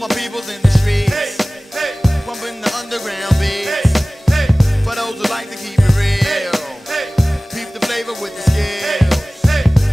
my peoples in the streets, pumping the underground beats. For those who like to keep it real, keep the flavor with the skills.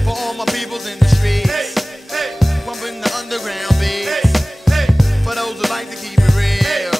For all my peoples in the streets, pumping the underground beats. For those who like to keep it real,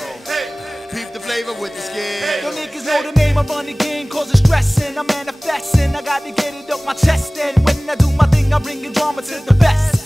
keep the flavor with the Yo, skills. niggas know the name, I run the game, causing stressing. I'm manifesting, I gotta get it up my chest. And when I do my thing, I bring the drama to the best.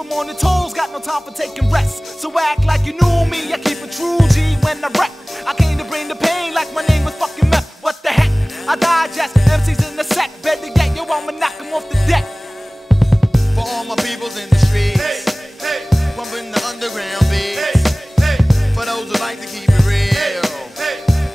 Keep 'em on the toes, got no time for taking rest. So act like you knew me, I keep it true G when I rap. I came to bring the pain like my name was fucking meth. What the heck? I digest MCs in the set, better get yo, I'ma knock 'em off the deck. For all my peoples in the streets, pumping the underground beats. For those who like to keep it real,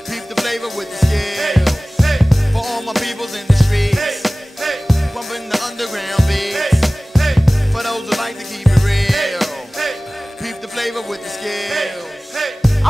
keep the flavor with the skills. For all my peoples in the streets, pumping the underground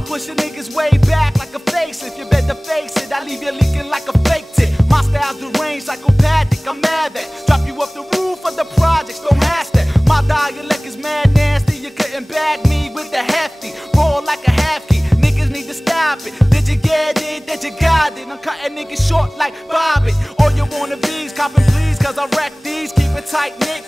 push the niggas way back like a face. If You better face it. I leave you leaking like a fake tip. My style's deranged, psychopathic. I'm mad that drop you off the roof of the projects. Don't ask that. My dialect is mad nasty. You couldn't bag me with the hefty. Roll like a half key. Niggas need to stop it. Did you get it? Did you got it? I'm cutting niggas short like Bobbitt. All you wanna be's copping please, cause I wreck these. Keep it tight knit,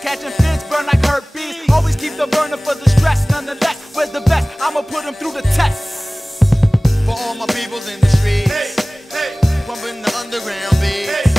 catching fits, burn like herpes. Always keep the burner for the all my peoples in the streets, pumping the underground beats.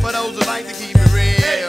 For those who like to keep it real,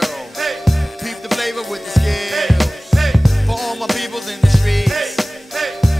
keep the flavor with the skills. For all my peoples in the streets,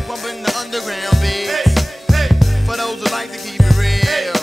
pumping the underground beats. For those who like to keep it real,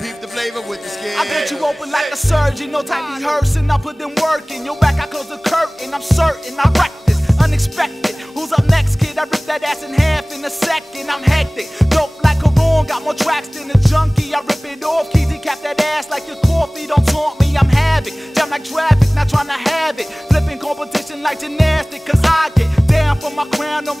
keep the flavor with the skills. I bet you open like a surgeon, no time rehearsing. I put them work in your back, I close the curtain. I'm certain I wreck this, unexpected. Who's up next, kid? I rip that ass in half in a second. I'm hectic, dope like a wrong. Got more tracks than a junkie. I rip it off, Keezy cap that ass like your coffee. Don't taunt me, I'm havoc. Jam like traffic, not trying to have it. Flipping competition like gymnastic, cause I get down for my crown on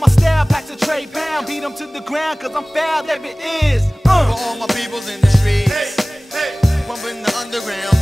my style. Packs a tray pound, beat 'em to the ground, cause I'm foul, that it is. For Uh. all my peoples in the streets, pumping the underground beats.